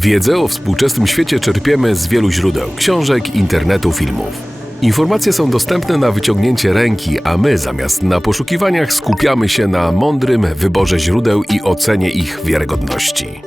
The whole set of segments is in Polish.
Wiedzę o współczesnym świecie czerpiemy z wielu źródeł książek, internetu, filmów. Informacje są dostępne na wyciągnięcie ręki, a my zamiast na poszukiwaniach skupiamy się na mądrym wyborze źródeł i ocenie ich wiarygodności.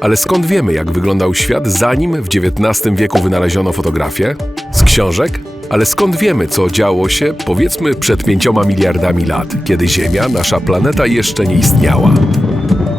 Ale skąd wiemy, jak wyglądał świat, zanim w XIX wieku wynaleziono fotografię? Z książek? Ale skąd wiemy, co działo się, powiedzmy, przed pięcioma miliardami lat, kiedy Ziemia, nasza planeta, jeszcze nie istniała?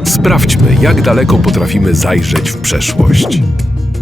Sprawdźmy, jak daleko potrafimy zajrzeć w przeszłość.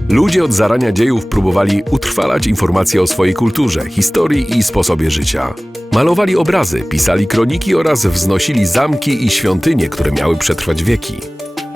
Ludzie od zarania dziejów próbowali utrwalać informacje o swojej kulturze, historii i sposobie życia. Malowali obrazy, pisali kroniki oraz wznosili zamki i świątynie, które miały przetrwać wieki.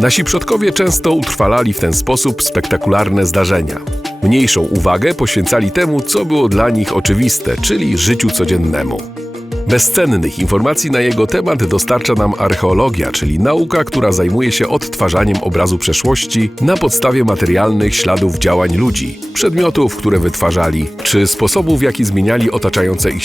Nasi przodkowie często utrwalali w ten sposób spektakularne zdarzenia. Mniejszą uwagę poświęcali temu, co było dla nich oczywiste, czyli życiu codziennemu. Bezcennych informacji na jego temat dostarcza nam archeologia, czyli nauka, która zajmuje się odtwarzaniem obrazu przeszłości na podstawie materialnych śladów działań ludzi, przedmiotów, które wytwarzali, czy sposobów, w jaki zmieniali otaczające ich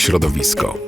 środowisko.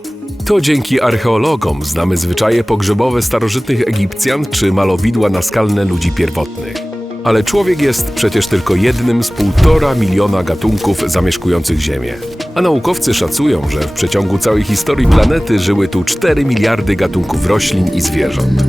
To dzięki archeologom znamy zwyczaje pogrzebowe starożytnych Egipcjan czy malowidła naskalne ludzi pierwotnych. Ale człowiek jest przecież tylko jednym z półtora miliona gatunków zamieszkujących Ziemię. A naukowcy szacują, że w przeciągu całej historii planety żyły tu 4 miliardy gatunków roślin i zwierząt.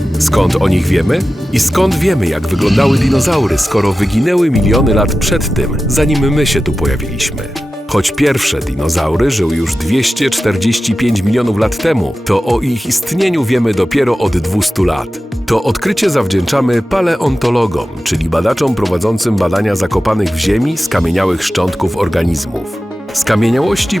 Skąd o nich wiemy? I skąd wiemy, jak wyglądały dinozaury, skoro wyginęły miliony lat przed tym, zanim my się tu pojawiliśmy? Choć pierwsze dinozaury żyły już 245 milionów lat temu, to o ich istnieniu wiemy dopiero od 200 lat. To odkrycie zawdzięczamy paleontologom, czyli badaczom prowadzącym badania zakopanych w ziemi skamieniałych szczątków organizmów. Skamieniałości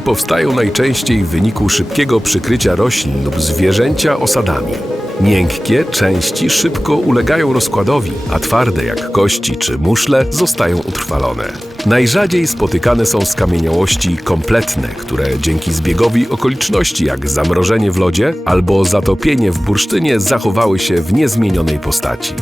powstają najczęściej w wyniku szybkiego przykrycia roślin lub zwierzęcia osadami. Miękkie części szybko ulegają rozkładowi, a twarde jak kości czy muszle zostają utrwalone. Najrzadziej spotykane są skamieniałości kompletne, które dzięki zbiegowi okoliczności jak zamrożenie w lodzie albo zatopienie w bursztynie zachowały się w niezmienionej postaci.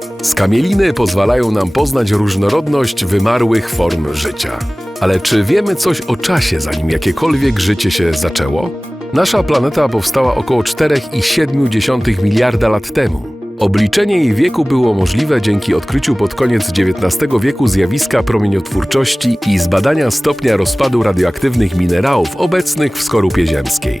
Skamieliny pozwalają nam poznać różnorodność wymarłych form życia. Ale czy wiemy coś o czasie, zanim jakiekolwiek życie się zaczęło? Nasza planeta powstała około 4,7 miliarda lat temu. Obliczenie jej wieku było możliwe dzięki odkryciu pod koniec XIX wieku zjawiska promieniotwórczości i zbadania stopnia rozpadu radioaktywnych minerałów obecnych w skorupie ziemskiej.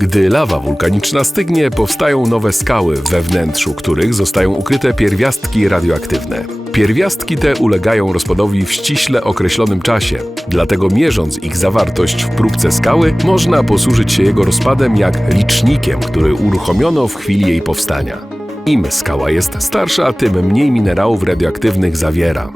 Gdy lawa wulkaniczna stygnie, powstają nowe skały, we wnętrzu których zostają ukryte pierwiastki radioaktywne. Pierwiastki te ulegają rozpadowi w ściśle określonym czasie, dlatego mierząc ich zawartość w próbce skały, można posłużyć się jego rozpadem jak licznikiem, który uruchomiono w chwili jej powstania. Im skała jest starsza, tym mniej minerałów radioaktywnych zawiera.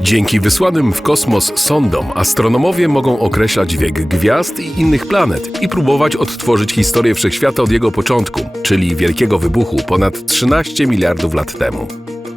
Dzięki wysłanym w kosmos sondom astronomowie mogą określać wiek gwiazd i innych planet i próbować odtworzyć historię wszechświata od jego początku, czyli wielkiego wybuchu ponad 13 miliardów lat temu.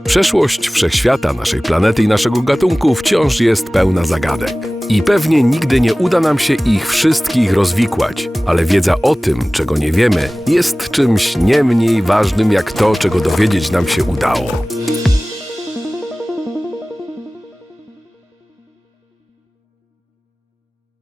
Przeszłość wszechświata, naszej planety i naszego gatunku wciąż jest pełna zagadek. I pewnie nigdy nie uda nam się ich wszystkich rozwikłać, ale wiedza o tym, czego nie wiemy, jest czymś nie mniej ważnym jak to, czego dowiedzieć nam się udało.